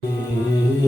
Uh...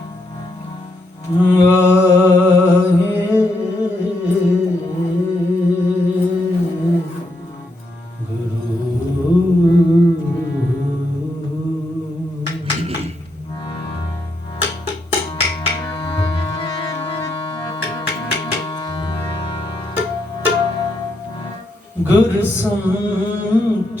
ਗੁਰ ਸੰਤ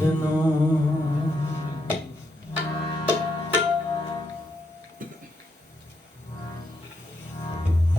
ਜਨੋ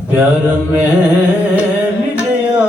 ਪਿਆਰ ਮੈਂ ਮਿਲਿਆ।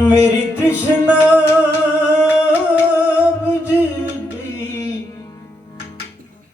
ਮੇਰੀ ਕ੍ਰਿਸ਼ਨਾ ਬੁਝਦੀ।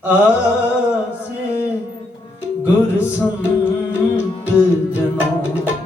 ਆਸ ਗੁਰ ਸੰਤ ਜਨੋ।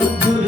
Guru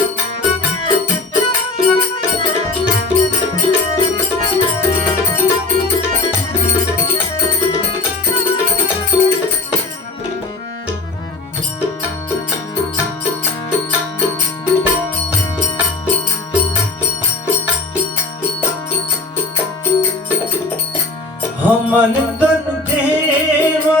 ਮਨ ਤਨ ਦੇਵਾ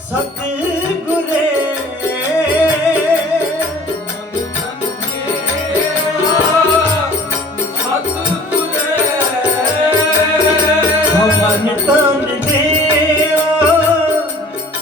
ਸਤ ਗੁਰੇ ਮਨ ਤਨ ਦੇਵਾ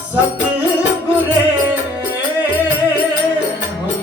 ਸਤ ਗੁਰੇ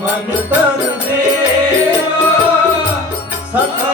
ਮਨ ਤਨ ਦੇਵਾ ਸਤ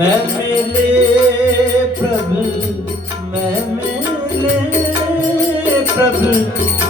मैं मिले प्रभु मैं मिले प्रभु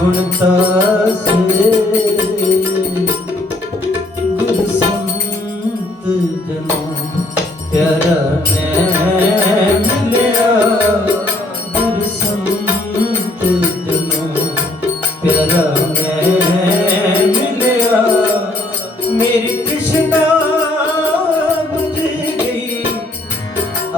गुणता से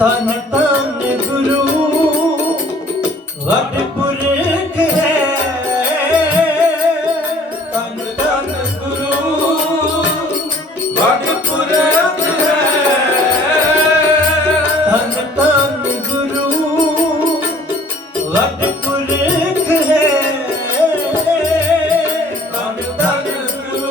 ta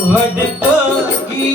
ਵਡ ਪਾਗੀ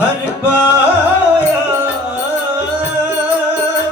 ਹਰ ਪਾਇਆ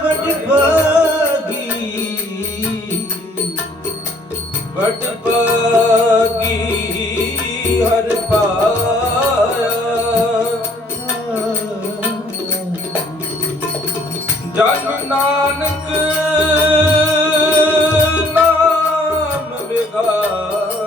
ਵਟ ਪਾਗੀ ਵਟ ਪਾਗੀ ਹਰ ਪਾਇਆ। ਜਨ ਨਾਨਕ ਨਾਮ ਵਿਗਾਸੇ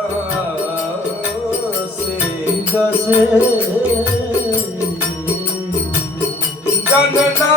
ਦਸੇ ਜਨਨਾ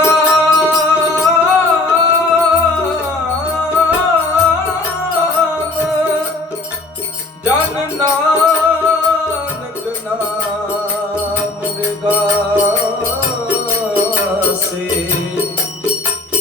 ਜਨਨਾ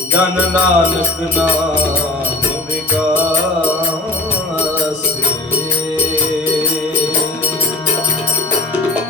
ਜਨ ਨਾਨਕ ਨਾਮ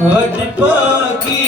ਵਿਗਾਸੇ ਜਨ ਨਾਨਕ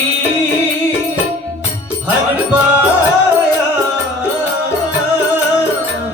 ਹਰ ਪਾਇਆ।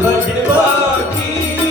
ਵਡ ਪਾਗੀ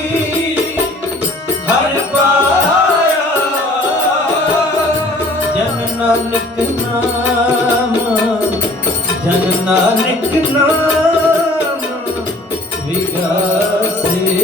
ਹਰ ਪਾਇਆ। ਜਨ ਨਾਨਕ ਨਾਮ, ਜਨ ਨਾਨਕ ਨਾਮ, ਵਿਗਾਸੇ।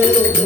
Yeah.